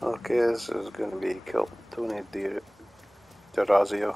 Okay, this is going to be killed. Tony Di Derazio.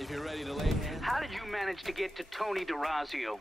If you're ready to lay hands. How did you manage to get to Tony Derazio?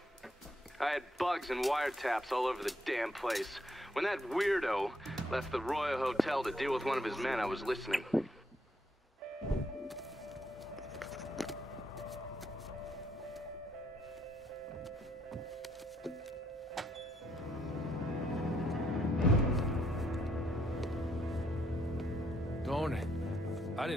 I had bugs and wiretaps all over the damn place. When that weirdo left the Royal Hotel to deal with one of his men, I was listening.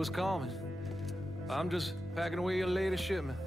Was coming. I'm just packing away your latest shipment.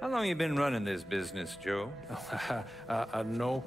How long you been running this business, Joe? I, I know.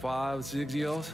Five, six years?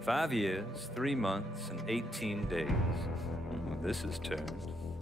Five years, three months, and 18 days. Hmm, this is turned.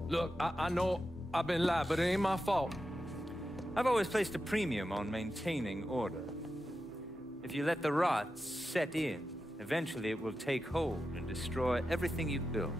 Look, I, I know I've been lied, but it ain't my fault. I've always placed a premium on maintaining order. If you let the rot set in, eventually it will take hold and destroy everything you've built.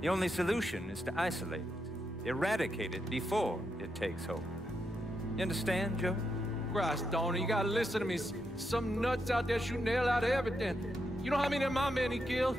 The only solution is to isolate it, eradicate it before it takes hold. You understand, Joe? Christ, Tony, you gotta listen to me. Some nuts out there shooting the hell out of everything. You know how many of my men he killed?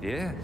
Yes.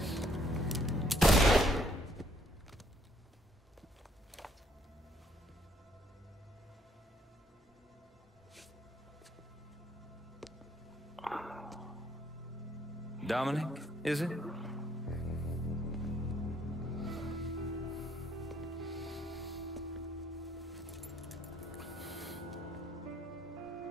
Dominic, is it?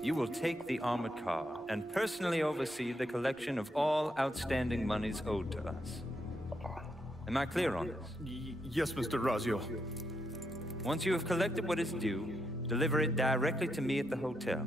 You will take the armored car and personally oversee the collection of all outstanding monies owed to us. Am I clear on this? Y yes, Mr. Razio. Once you have collected what is due, deliver it directly to me at the hotel.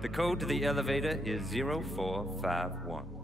The code to the elevator is 0451.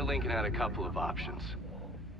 There, Lincoln had a couple of options.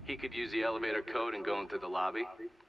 He could use the elevator code and go into the lobby,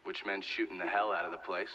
which meant shooting the hell out of the place.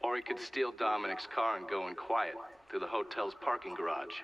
Or he could steal Dominic's car and go in quiet through the hotel's parking garage.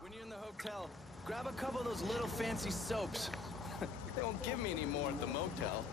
When you're in the hotel, grab a couple of those little fancy soaps. they won't give me any more at the motel.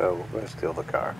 So we're going to steal the car.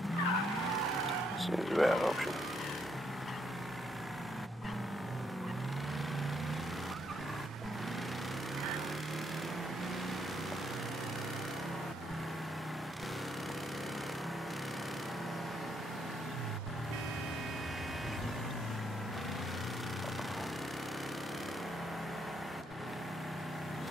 Seems a bad option.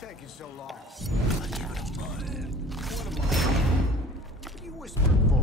Taking so long? You whispering for?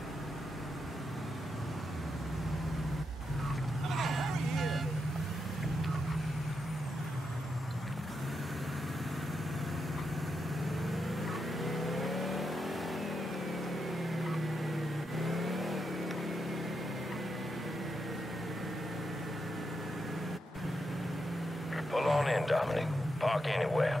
On Dominic. Park anywhere.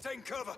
Take cover.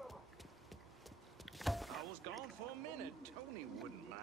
I was gone for a minute. Tony wouldn't mind.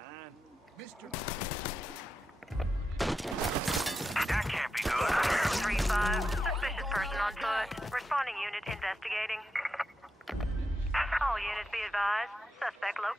Mr.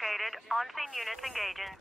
located. On-scene units engaging.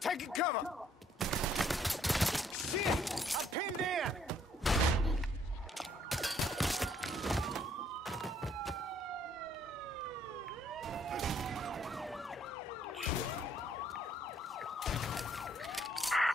Taking cover. Shit! I'm pinned in.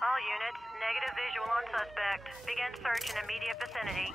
All units, negative visual on suspect. Begin search in immediate vicinity.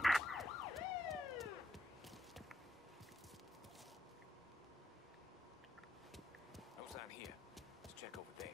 No sign here. Let's check over there.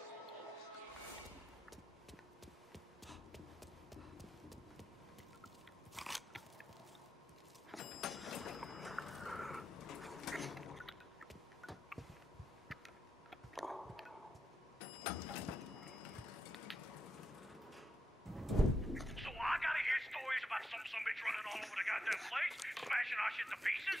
So I gotta hear stories about some some bitch running all over the goddamn place, smashing our shit to pieces?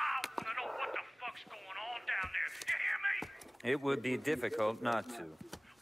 I wanna know what the fuck's going on down there. You hear me? It would be difficult not to.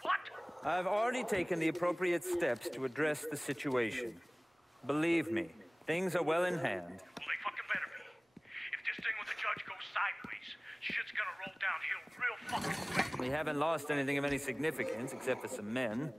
What? I've already taken the appropriate steps to address the situation. Believe me, things are well in hand. Well, they fucking better be. If this thing with the judge goes sideways, shit's gonna roll downhill real fucking quick. We haven't lost anything of any significance except for some men,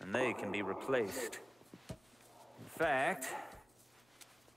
and they can be replaced. In fact,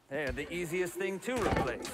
they're the easiest thing to replace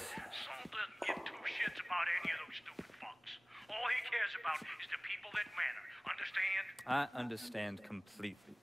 doesn't give two shits about any of those stupid fucks. All he cares about is the people that matter. Understand? I understand completely.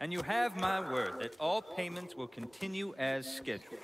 And you have my word that all payments will continue as scheduled.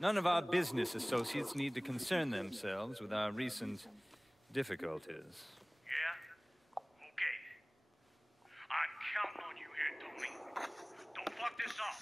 None of our business associates need to concern themselves with our recent difficulties. Yeah? Okay. I'm counting on you here, Tony. Don't fuck this up.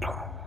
Goodbye.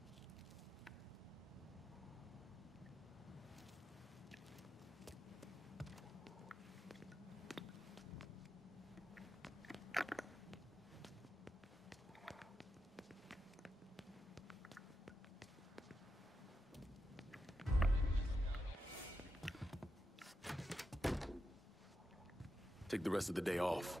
Take the rest of the day off.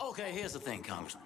Okay, here's the thing, Congressman.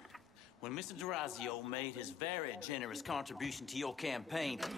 When Mr. Derazio made his very generous contribution to your campaign,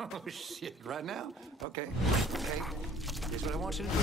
Oh, shit. Right now? Okay. Okay. Here's what I want you to do.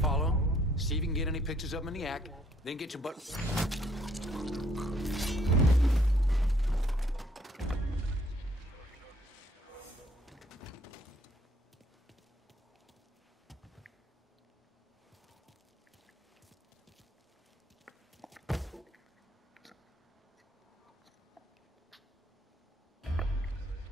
Follow. See if you can get any pictures of him in the act. Then get your butt...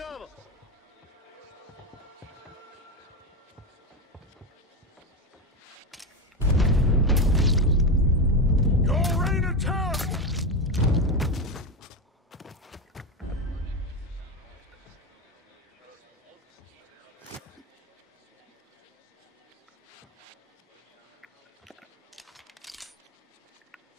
cover.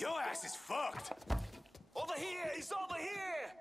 Your ass is fucked. Over here! He's over here!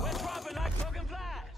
We're dropping like fucking flies.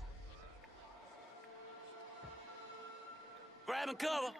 Grabbing cover.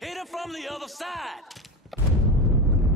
Hit him from the other side.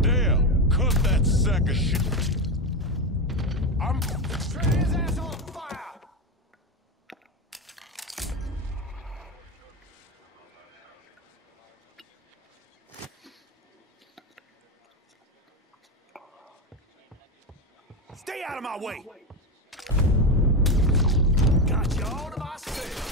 Damn! Cook that sack of shit. I'm setting his ass on fire! Stay out of my way! Got you all to myself.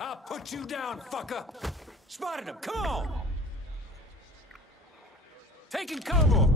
I'll put you down, fucker! Spotted him, come on! Taking cover!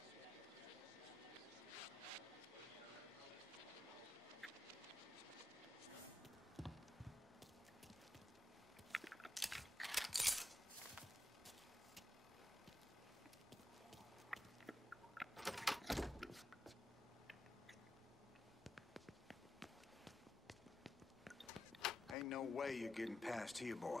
No way you're getting past here, boy.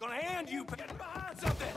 Gonna hand you get behind something!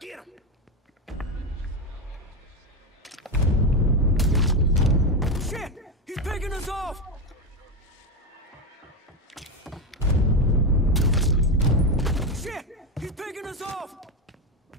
Get him! Shit! He's picking us off! Shit! He's picking us off!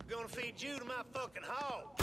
Gonna feed you to my fucking hog.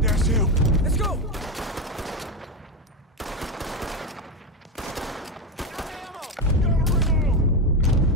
There's him! Let's go!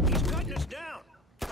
He's cutting us down. Go.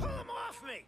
Pull him off me!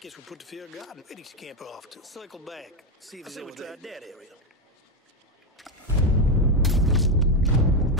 Guess we'll put the fear of God and pity scamper off to circle back. See if he's over there. that area.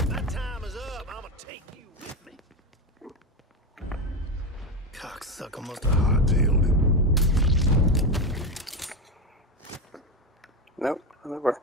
My time is up. I'm gonna take you with me. Cocksucker must have hardtailed it. Nope, never.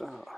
What's up?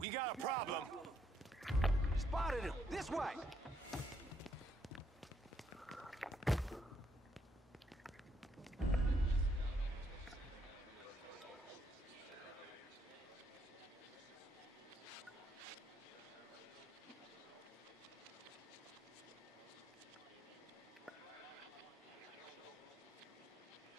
We got a problem. Spotted him! This way!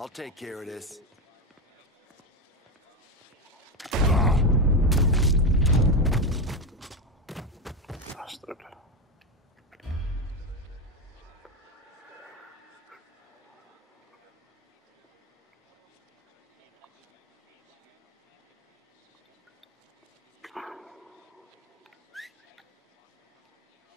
I'll take care of this. Bastard.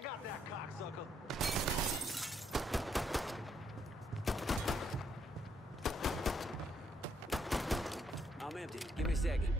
I got that cocksucker. I'm empty.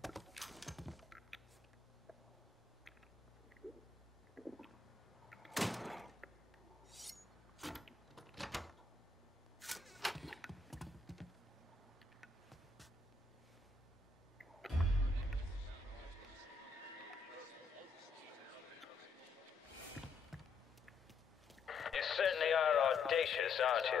certainly are audacious, aren't you?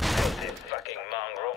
Filthy fucking mongrel.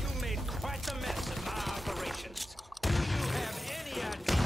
You made quite a mess of my operations. Do you have any idea?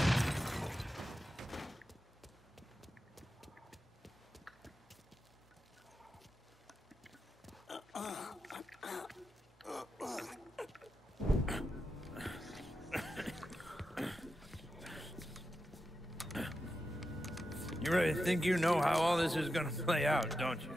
You really think you know how all this is gonna play out, don't you?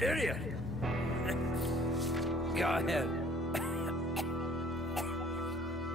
Idiot! Go ahead.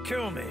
Kill me.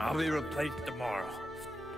I'll be replaced tomorrow.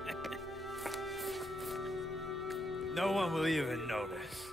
no one will even notice.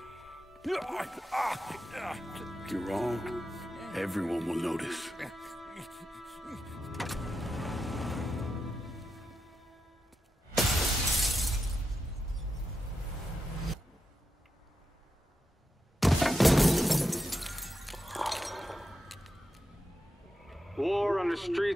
You're wrong. Everyone will notice.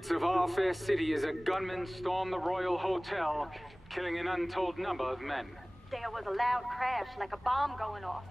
Streets of our fair city as a gunman stormed the Royal Hotel, killing an untold number of men. There was a loud crash, like a bomb going off.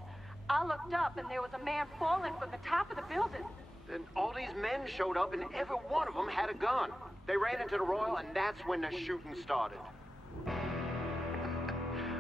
I looked up and there was a man falling from the top of the building. Then all these men showed up and every one of them had a gun. They ran into the Royal and that's when the shooting started.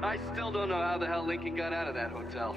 I still don't know how the hell Lincoln got out of that hotel.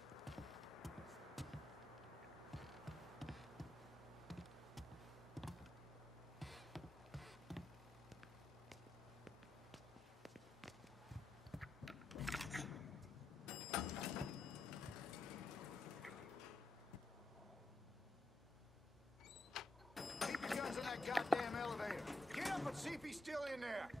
Goddamn elevator. Get up and see if he's still in there.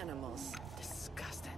Animals. Disgusting.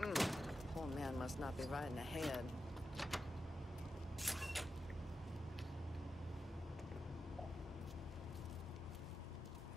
Mm. Poor man must not be right in the head.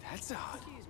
That's odd.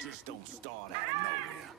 Just don't start out of nowhere.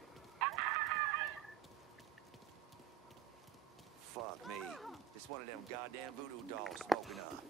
Fuck me. It's one of them goddamn voodoo dolls smoking up.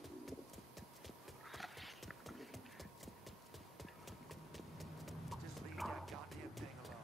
Just leave that goddamn thing alone.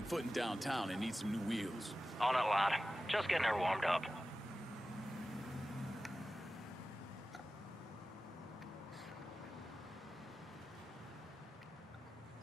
I'm on foot in downtown and need some new wheels. On it, lad. Just getting her warmed up.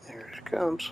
There it comes.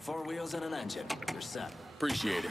Four wheels and an engine. You're set. Appreciate it.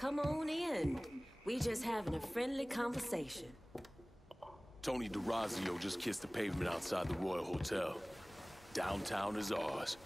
Come on in. We just having a friendly conversation. Tony Derazio just kissed the pavement outside the Royal Hotel. Downtown is ours.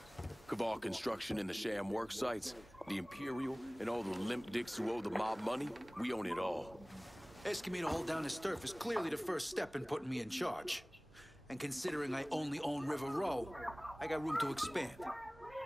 Kavar Construction and the sham work sites, the Imperial, and all the limp dicks who owe the mob money, we own it all. Asking me to hold down his turf is clearly the first step in putting me in charge. And considering I only own River Row, I got room to expand.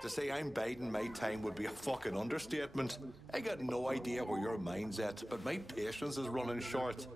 To say I'm biding my time would be a fucking understatement. I got no idea where your mind's at, but my patience is running short.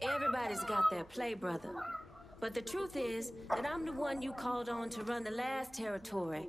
Everybody's got their play, brother. But the truth is that I'm the one you called on to run the last territory.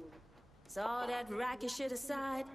So all that racket shit aside,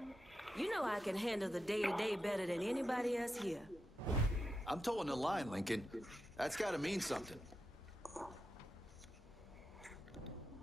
You know I can handle the day-to-day better than anybody else here. I'm towing the line, Lincoln. That's gotta mean something.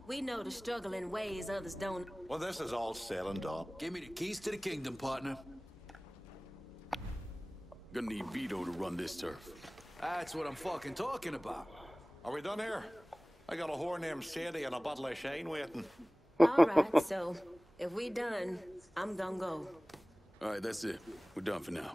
We know the struggle in ways others don't. Well, this is all said and done. Give me the keys to the kingdom, partner. Gonna need Vito to run this turf. That's what I'm fucking talking about. Are we done here? I got a whore named Sadie and a bottle of Shane waiting. All right, so if we done, I'm gonna go. All right, that's it. We're done for now.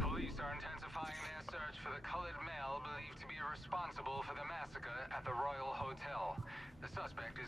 Police are intensifying their search for the colored male believed to be responsible for the massacre at the Royal Hotel. The suspect is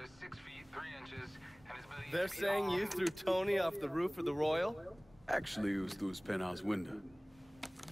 described six feet three inches and is believed They're to be saying you threw Tony off the roof of the Royal? Actually, it was through his penthouse window.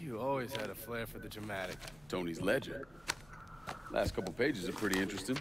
You always had a flair for the dramatic. Tony's ledger. Last couple pages are pretty interesting.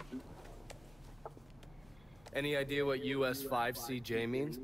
Any idea what US 5CJ means?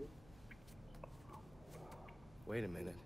Wait a minute.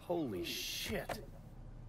Holy shit.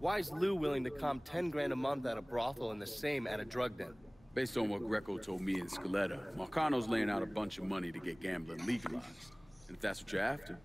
Why is Lou willing to comp 10 grand a month at a brothel and the same at a drug den? Based on what Greco told me and Scaletta, Marcano's laying out a bunch of money to get gambling legalized. And if that's what you're after,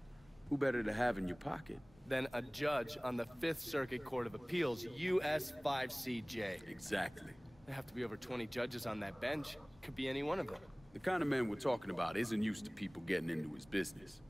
who better to have in your pocket? Then a judge on the Fifth Circuit Court of Appeals, US 5CJ. Exactly. There have to be over 20 judges on that bench. Could be any one of them. The kind of man we're talking about isn't used to people getting into his business.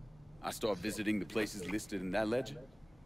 I start visiting the places listed in that ledger,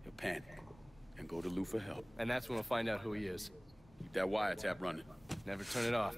he'll panic and go to Lou for help. And that's when we'll find out who he is. Keep that wiretap running. Never turn it off.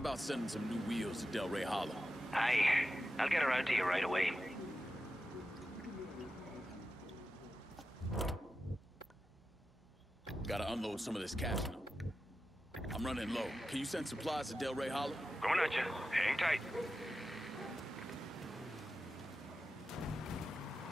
About sending some new wheels to Delray Hollow? Aye, I'll get around to you right away. Gotta unload some of this cash now. I'm running low. Can you send supplies to Delray Hollow? Going at you. Hang tight.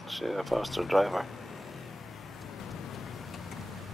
See a faster driver.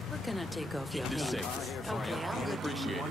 What can I take off your Keep this hands? safe. Okay, I'll Appreciate it.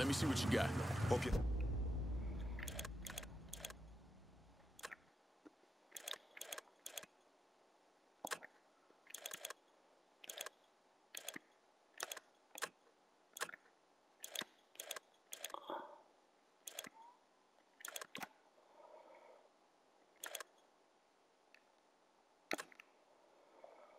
Let me see what you got. Hope you...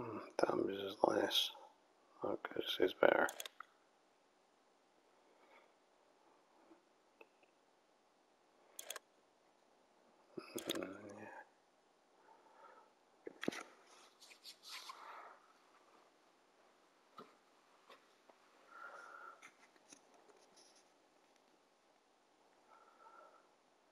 Hmm, damage is less. Okay, this is better.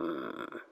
Hmm.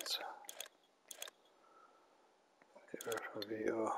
That's there for video.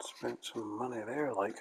Spent some money there, like.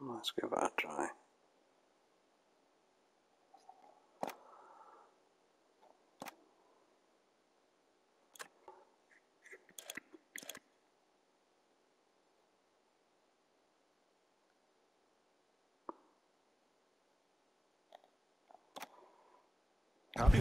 Let's give that a try.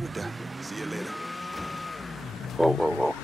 With that. See you later. Whoa, whoa, whoa.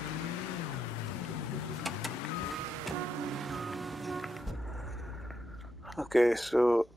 Okay, so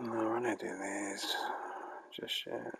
no, we're not doing these just yet.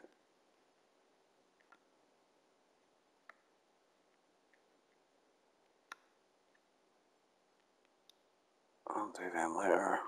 I'll do them later.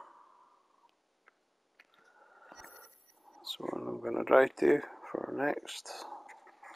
So what I'm gonna try to for next,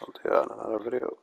I'll do that in another video.